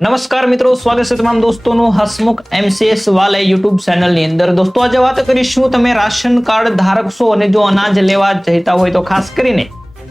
નમસ્કાર મિત્રો, સ્વાગત છે તમામ દોસ્તોનું હસમુખ એમસીએસ વાલે યુટ્યુબ ચેનલની અંદર. દોસ્તો, આજે વાત કરીશું તમે રાશન કાર્ડ ધારક છો અને જો અનાજ લેવા જતા હોય તો ખાસ કરીને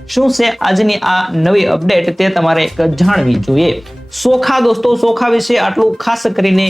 શું છે આજની આ નવી અપડેટ તે તમારે જાણવી જોઈએ. સોખા દોસ્તો, સોખા વિશે આટલું ખાસ કરીને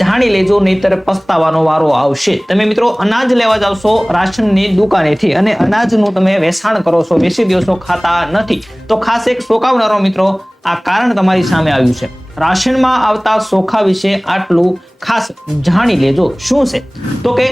જાણી લેજો, નહીતર પસ્તાવાનો વારો આવશે. તમે મિત્રો અનાજ લેવા જાવશો રાશનની દુકાનેથી અને અનાજનું તમે વેચાણ કરો છો, વેચી દિવસો ખાતા નથી. તો ખાસ એક સોકાવનારો મિત્રો આ કારણ તમારી સામે આવ્યું છે. રાશનમાં આવતા સોખા વિશે આટલું ખાસ જાણી લેજો. શું છે? તો કે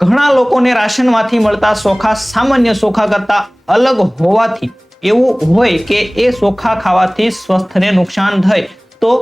ઘણા લોકોને રાશનમાંથી મળતા સોખા સામાન્ય સોખા કરતા અલગ હોવાથી એવું હોય કે એ સોખા ખાવાથી સ્વસ્થને નુકસાન થાય. તો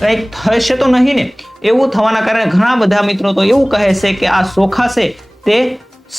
કંઈક થશે તો નહીં ને? એવું થવાના કારણે ઘણા બધા મિત્રો તો એવું કહે છે કે આ સોખા છે તે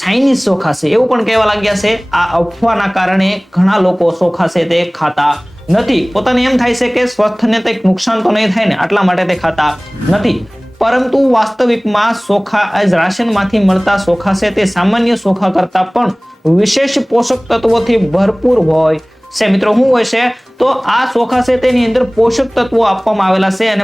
સાઇનીઝ સોખા છે. એવું પણ કહેવા લાગ્યા છે. આ અફવાના કારણે ઘણા લોકો સોખા છે તે ખાતા નથી. પોતાને એમ થાય છે કે સ્વસ્થને કંઈક નુકસાન તો નહીં થાય ને, આટલા માટે તે ખાતા નથી. પરંતુ વાસ્તવિકમાં સોખા આજ રાશનમાંથી મળતા સોખા છે તે સામાન્ય સોખા કરતા પણ વિશેષ પોષક તત્વોથી ભરપૂર હોય છે. મિત્રો, શું હોય છે? તો આ ચોખા છે તેની અંદર પોષક તત્વો આપવામાં આવેલા છે અને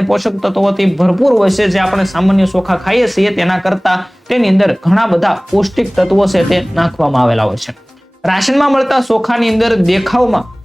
પોષક તત્વોથી ભરપૂર હોય છે જે આપણે સામાન્ય ચોખા ખાઈએ છીએ તેના કરતા તેની અંદર ઘણા બધા પૌષ્ટિક તત્વો છે તે નાખવામાં આવેલા હોય છે. રાશનમાં મળતા ચોખાની અંદર દેખાવમાં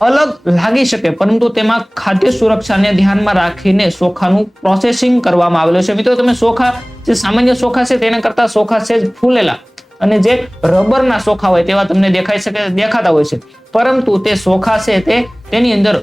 અલગ લાગી શકે, પરંતુ તેમાં ખાદ્ય સુરક્ષાને ધ્યાનમાં રાખીને ચોખાનું પ્રોસેસિંગ કરવામાં આવેલું છે. મિત્રો, તમે ચોખા જે સામાન્ય ચોખા છે, તેના કરતા ચોખા છે જ ફૂલેલા અને જે રબરના ચોખા હોય તેવા તમને દેખાઈ શકે, દેખાતા હોય છે. પરંતુ તે ચોખા છે તે તેની અંદર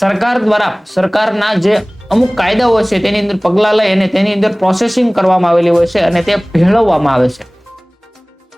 સરકાર દ્વારા, સરકારના જે અમુક કાયદાઓ છે તેની અંદર પગલાં લઈ અને તેની અંદર પ્રોસેસિંગ કરવામાં આવેલી હોય છે અને તે ભેળવવામાં આવે છે.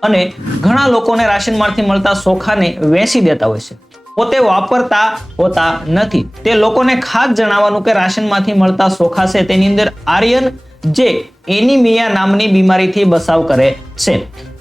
અને ઘણા લોકોને રાશનમાંથી મળતા ચોખાને વેચી દેતા હોય છે. પોતે વાપરતા હોતા નથી. તે લોકોને ખાસ જણાવવાનું કે રાશનમાંથી મળતા સોખાશે તેની અંદર આર્યન જે એનિમિયા નામની બીમારીથી બચાવ કરે છે.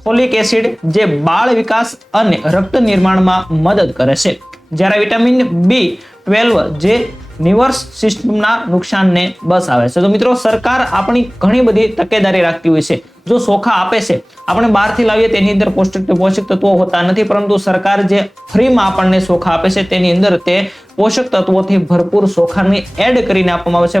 ફોલિક એસિડ જે બાળ વિકાસ અને રક્ત નિર્માણમાં મદદ કરે છે. જ્યારે વિટામિન બી ટ્વેલ્વ જે નિવર્સ સિસ્ટમના નુકસાનને બસાવે છે. તો મિત્રો, સરકાર આપણી ઘણી બધી તકેદારી રાખતી હોય છે. જો ચોખા આપે છે, આપણે બહારથી લાવીએ તેની અંદર પૌષ્ટિક પોષક તત્વો હોતા નથી, પરંતુ સરકાર જે ફ્રીમાં આપણને ચોખા આપે છે, તેની અંદર તે પોષક તત્વોથી ભરપૂર સોખાની એડ કરીને આપવામાં આવે છે.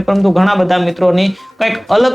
પરંતુ ઘણા બધા મિત્રોની કંઈક અલગ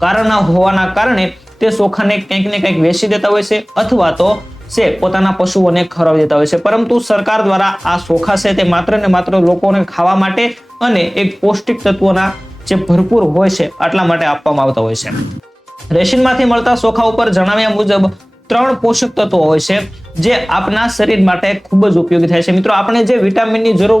કારણ હોવાના કારણે તે ચોખાને કંઈક ને કંઈક વેચી દેતા હોય છે, અથવા તો છે, પોતાના પશુઓને ખરાવી દેતા હોય છે. પરંતુ સરકાર દ્વારા આ ચોખા છે તે માત્ર ને માત્ર લોકોને ખાવા માટે અને એક પૌષ્ટિક તત્વોના જે ભરપૂર હોય છે, આટલા માટે આપવામાં આવતા હોય છે. રેશનમાંથી મળતા ચોખા ઉપર જણાવ્યા મુજબ ત્રણ પોષક તત્વો હોય છે, જે આપના શરીર માટે ખૂબ જ ઉપયોગી થાય છે. મિત્રો, આપણે જે વિટામિનની જરૂર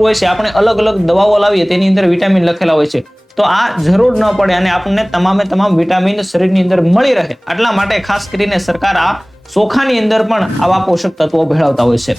હોય છે, આપણે અલગ અલગ દવાઓ લાવીએ, તેની અંદર વિટામિન લખેલા હોય છે. તો આ જરૂર ન પડે અને આપણને તમામે તમામ વિટામિન શરીરની અંદર મળી રહે. આટલા માટે ખાસ કરીને સરકાર આ ચોખાની અંદર પણ આવા પોષક તત્વો ભેળવતા હોય છે.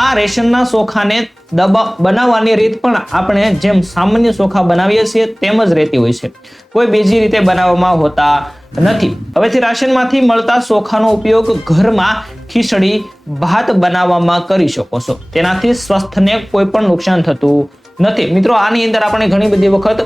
આ રેશનના ચોખાને દબા, બનાવવાની રીત પણ આપણે જેમ સામાન્ય ચોખા બનાવીએ છીએ તેમ જ રહેતી હોય છે. કોઈ બીજી રીતે બનાવવામાં હોતા નથી. હવેથી રાશનમાંથી મળતા ચોખાનો ઉપયોગ ઘરમાં ખીચડી, ભાત બનાવવામાં કરી શકો છો. તેનાથી સ્વાસ્થ્યને કોઈ પણ નુકસાન થતું નથી. મિત્રો, આની અંદર આપણે ઘણી બધી વખત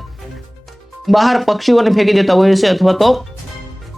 બહાર પક્ષીઓને ફેંકી દેતા હોઈએ છીએ અથવા તો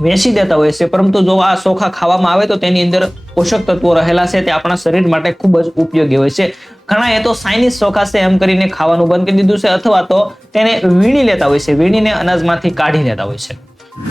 વેચી દેતા હોય છે. પરંતુ જો આ ચોખા ખાવામાં આવે તો તેની અંદર પોષક તત્વો રહેલા છે તે આપણા શરીર માટે ખૂબ જ ઉપયોગી હોય છે. ઘણા એ તો સાઇનીઝ ચોખા છે એમ કરીને ખાવાનું બંધ કરી દીધું છે અથવા તો તેને વીણી લેતા હોય છે. વીણીને અનાજમાંથી કાઢી લેતા હોય છે.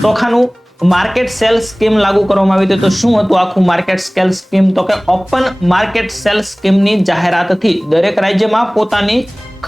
ચોખાનું માર્કેટ સેલ સ્કીમ લાગુ કરવામાં આવી હતી તો શું હતું આખું માર્કેટ સ્કેલ સ્કીમ તો કે ઓપન માર્કેટ સેલ સ્કીમની જાહેરાતથી દરેક રાજ્યમાં પોતાની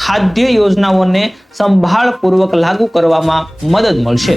ખાદ્ય યોજનાઓને સંભાળપૂર્વક લાગુ કરવામાં મદદ મળશે.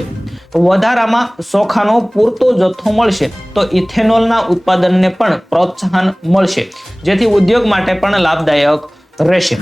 વધારામાં સોખાનો પૂરતો જથ્થો મળશે તો ઇથેનોલના ઉત્પાદનને પણ પ્રોત્સાહન મળશે, જેથી ઉદ્યોગ માટે પણ લાભદાયક રહેશે.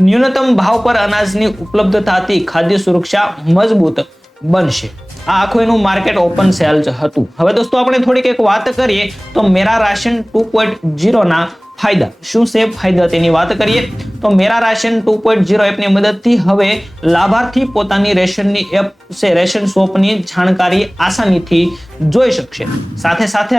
ન્યૂનતમ ભાવ પર અનાજની ઉપલબ્ધતાથી ખાદ્ય સુરક્ષા મજબૂત બનશે. આ આખું એનું માર્કેટ ઓપન સેલ હતું. હવે દોસ્તો, આપણે થોડીક એક વાત કરીએ તો મેરા રાશન ટુ પોઈન્ટ ના ફાયદા. શું છે ફાયદા? તેની વાત કરીએ તો Mera ration two point zero એપની મદદથી હવે લાભાર્થી પોતાની રેશનની એપ છે, રેશન શોપની જાણકારી આસાનીથી જોઈ શકશે. સાથે સાથે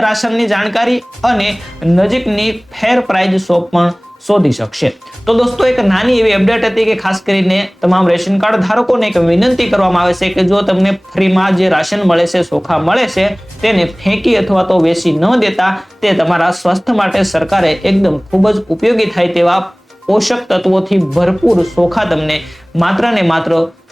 રાશનની જાણકારી અને નજીકની ફેર પ્રાઇઝ શોપ પણ શોધી શકશે. તો દોસ્તો, એક નાની એવી અપડેટ હતી કે ખાસ કરીને તમામ રેશન કાર્ડ ધારકોને એક વિનંતી કરવામાં આવે છે કે જો તમને ફ્રીમાં જે રાશન મળે છે ચોખા મળે છે, તેને ફેંકી અથવા તો વેચી ન દેતા, તે તમારા સ્વાસ્થ્ય માટે સરકારે એકદમ ખૂબ જ ઉપયોગી થાય તેવા પોષક તત્વોથી ભરપૂર ચોખા તમને માત્ર ને માત્ર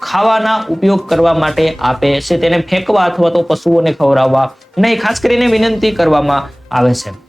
ખાવાના ઉપયોગ કરવા માટે આપે છે. તેને ફેંકવા અથવા તો પશુઓને ખવડાવવા નહીં. ખાસ કરીને વિનંતી કરવામાં આવે છે.